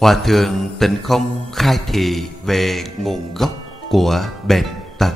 Hòa thượng tịnh không khai thị về nguồn gốc của bệnh tật.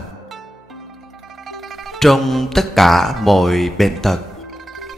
Trong tất cả mọi bệnh tật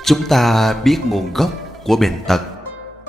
Chúng ta biết nguồn gốc của bệnh tật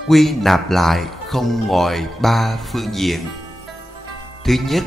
Quy nạp lại không ngoài ba phương diện. Thứ nhất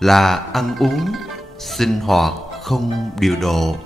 là ăn uống, sinh hoạt không điều độ.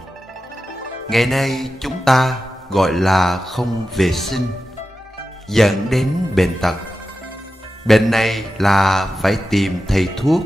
Ngày nay chúng ta gọi là không vệ sinh Dẫn đến bệnh tật. Bệnh này là phải tìm thầy thuốc.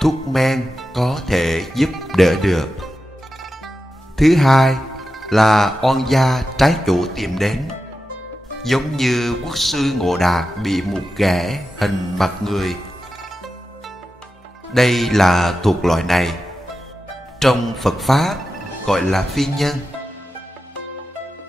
Thuốc men có thể giúp đỡ được. Thứ hai là oan gia trái chủ tìm đến. Giống như quốc sư Ngộ Đạt bị một ghẻ hình mặt người. Đây là thuộc loại này. Trong Phật Pháp gọi là phi nhân.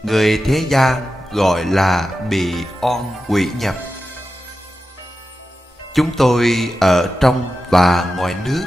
Người thế gian gọi là bị oan quỷ nhập. Chúng tôi ở trong và ngoài nước.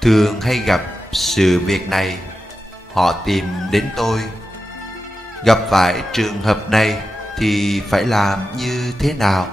Thường hay gặp sự việc này. Họ tìm đến tôi. Gặp phải trường hợp này Thì phải làm như thế nào?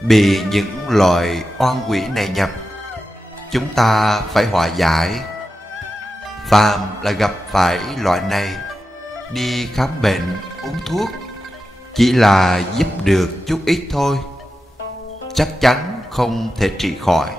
Bị những loài oan quỷ này nhập, Chúng ta phải hòa giải. Phàm là gặp phải loại này, Đi khám bệnh, uống thuốc, Chỉ là giúp được chút ít thôi chắc chắn không thể trị khỏi.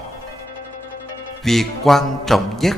Việc quan trọng nhất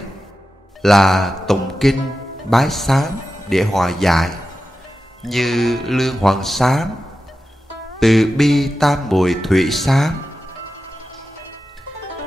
là tụng kinh, bái sám để hòa giải. Như lương hoàng sám, từ bi tam bồi thủy sám.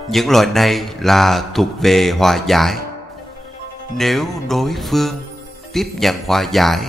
Những loại này là thuộc về hòa giải. Nếu đối phương tiếp nhận hòa giải,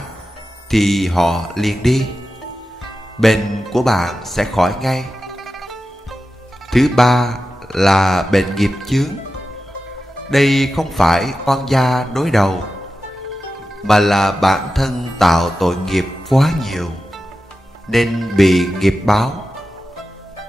thì họ liền đi. Bệnh của bạn sẽ khỏi ngay. Thứ ba là bệnh nghiệp chướng. Đây không phải oan gia đối đầu, Mà là bản thân tạo tội nghiệp quá nhiều, Nên bị nghiệp báo.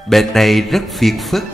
Bệnh này rất phiền phức.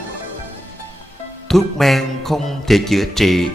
Thuốc men không thể chữa trị,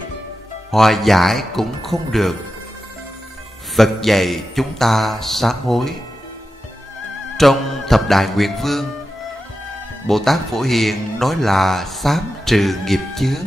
Hòa giải cũng không được. Phật dạy chúng ta sám hối. Trong thập đại nguyện vương Bồ Tát Phổ Hiền nói là sám trừ nghiệp chướng.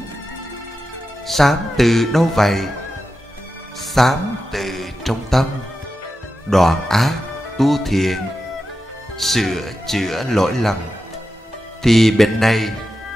Sám từ đâu vậy? Sám từ trong tâm. Đoạn ác tu thiện Sửa chữa lỗi lầm, Thì bệnh này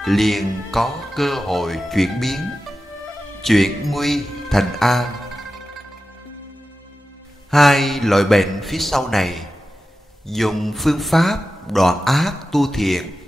liền có cơ hội chuyển biến, Chuyển nguy thành an. Hai loại bệnh phía sau này, Dùng phương pháp đoạn ác tu thiện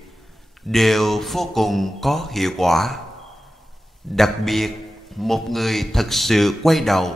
đều vô cùng có hiệu quả. Đặc biệt, một người thật sự quay đầu,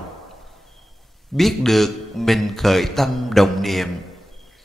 biết được mình khởi tâm đồng niệm,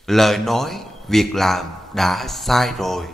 lời nói, việc làm đã sai rồi,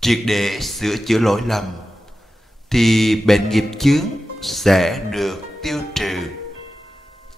triệt để sửa chữa lỗi lầm, thì bệnh nghiệp chướng sẽ được tiêu trừ.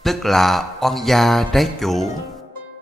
Tức là oan gia trái chủ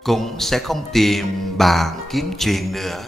cũng sẽ không tìm bạn kiếm chuyện nữa.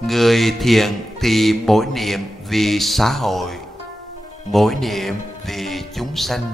Người thiện thì mỗi niệm vì xã hội Mỗi niệm vì chúng sanh.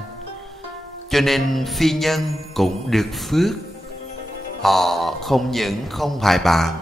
Cho nên phi nhân cũng được phước. Họ không những không hại bạn,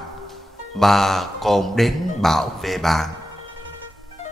Mà còn đến bảo vệ bạn.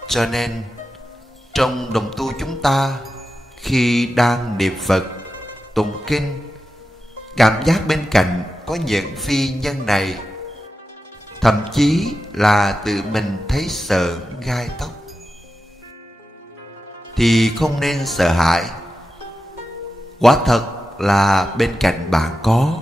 Cho nên, Trong đồng tu chúng ta, Khi đang niệm Phật, Tụng Kinh, Cảm giác bên cạnh có những phi nhân này thậm chí là tự mình thấy sợ gai tóc. Thì không nên sợ hãi. Quả thật là bên cạnh bạn có.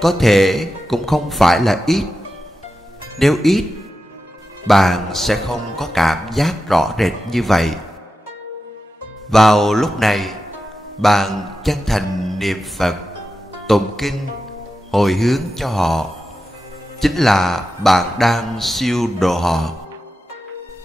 Có thể cũng không phải là ít. Nếu ít, bạn sẽ không có cảm giác rõ rệt như vậy. Vào lúc này, bạn chân thành niệm phật, tụng kinh, hồi hướng cho họ chính là bạn đang siêu độ họ.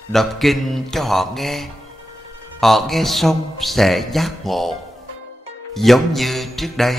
Đọc kinh cho họ nghe. Họ nghe xong sẽ giác ngộ. Giống như trước đây,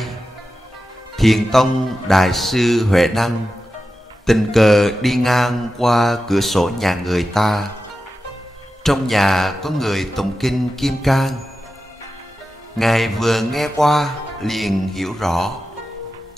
thiền tông đại sư huệ năng tình cờ đi ngang qua cửa sổ nhà người ta. Trong nhà có người tụng kinh kim cang. Ngài vừa nghe qua liền hiểu rõ.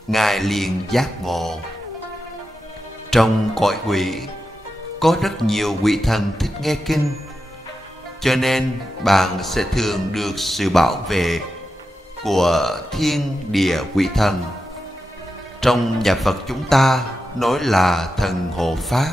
Ngài liền giác ngộ trong cõi quỷ. Có rất nhiều quỷ thần thích nghe kinh, cho nên bạn sẽ thường được sự bảo vệ của thiên địa quỷ thần. Trong nhà phật chúng ta nói là thần hộ pháp.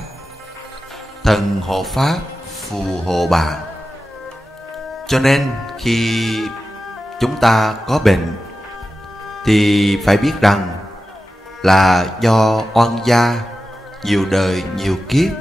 Thần hộ pháp phù hộ bạn. Cho nên khi chúng ta có bệnh, thì phải biết rằng là do oan gia nhiều đời, nhiều kiếp.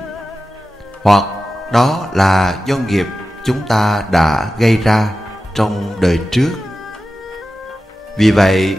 Hoặc đó là do nghiệp chúng ta đã gây ra trong đời trước. Vì vậy,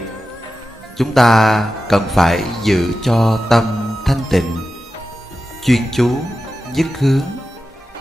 chúng ta cần phải giữ cho tâm thanh tịnh, chuyên chú nhất hướng,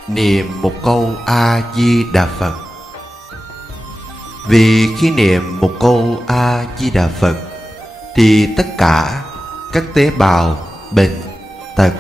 niệm một câu a di đà phật. Vì khi niệm một câu a di đà phật, thì tất cả các tế bào, bệnh tật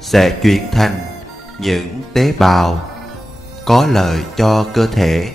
sẽ chuyển thành những tế bào có lợi cho cơ thể.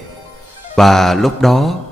Và lúc đó,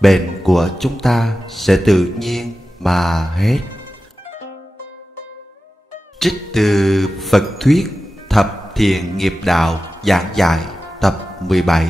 bệnh của chúng ta sẽ tự nhiên mà hết. Trích từ Phật thuyết thập thiền nghiệp đạo giảng giải tập 17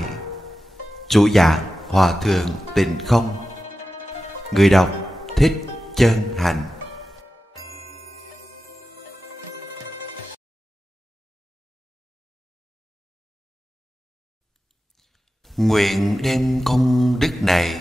chủ giảng hòa thượng tịnh không. Người đọc thích chân hành. Nguyện đem công đức này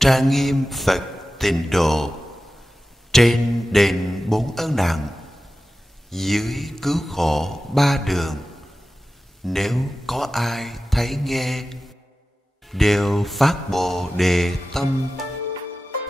Trang nghiêm Phật tịnh độ Trên đền bốn ơn nặng, Dưới cứu khổ ba đường. Nếu có ai thấy nghe, Đều phát bồ đề tâm.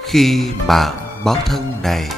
Khi mạng báo thân này,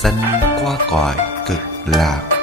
Sanh qua cõi cực lạc.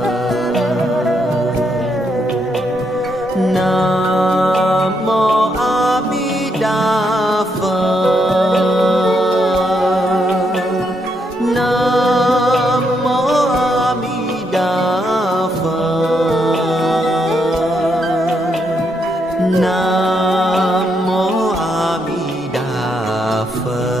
phật